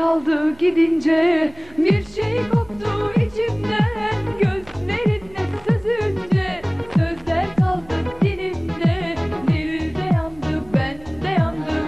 kaldı gidince Bir şey koptu içimden. Gözlerinle sözünce Sözler kaldı dilimde Dilde yandı ben de yandım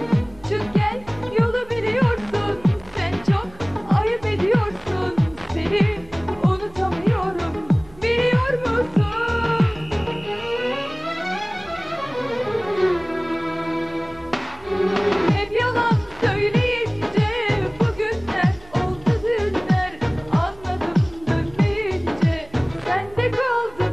Çık gel yolu biliyorsun Sen çok ayıp ediyorsun. Seni unutamıyorum Biliyor musun?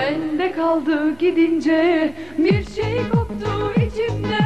Bende kaldı gidince bir şey koptu içimden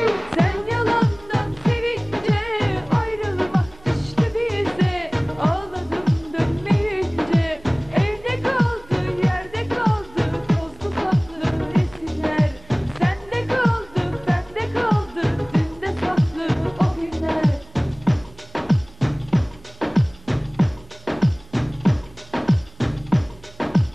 Say